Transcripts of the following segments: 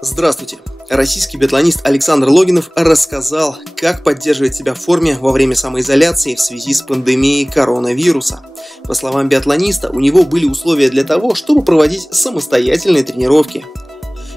Здравствуйте! Российский биатлонист Александр Логинов рассказал, как поддерживать себя в форме во время самоизоляции в связи с пандемией коронавируса. По словам биатлониста, у него были условия для того, чтобы проводить самостоятельные тренировки.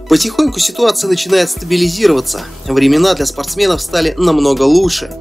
Потихоньку ситуация начинает стабилизироваться, времена для спортсменов стали намного лучше.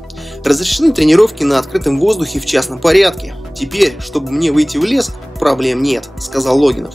Разрешены тренировки на открытом воздухе в частном порядке. Теперь, чтобы мне выйти в лес, проблем нет, сказал Логинов.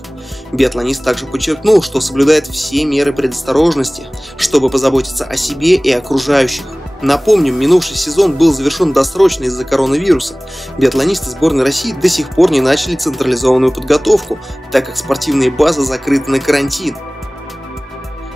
Биатлонист также подчеркнул, что соблюдает все меры предосторожности, чтобы позаботиться о себе и окружающих. Напомним, минувший сезон был завершен досрочно из-за коронавируса. Биатлонисты сборной России до сих пор не начали централизованную подготовку, так как спортивные базы закрыты на карантин.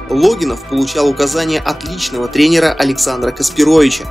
Логинов получал указания отличного тренера Александра Каспировича.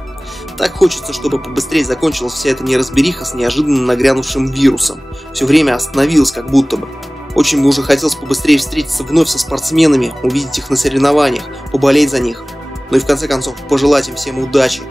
Так хочется, чтобы побыстрее закончилась вся эта неразбериха с неожиданно нагрянувшим вирусом. Все время остановилось как будто бы. Очень бы уже хотелось побыстрее встретиться вновь со спортсменами, увидеть их на соревнованиях, поболеть за них. Ну и в конце концов, пожелать им всем удачи.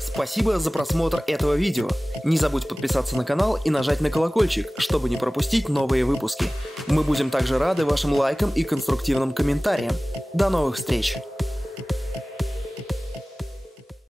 Спасибо за просмотр этого видео. Не забудь подписаться на канал и нажать на колокольчик, чтобы не пропустить новые выпуски. Мы будем также рады вашим лайкам и конструктивным комментариям. До новых встреч!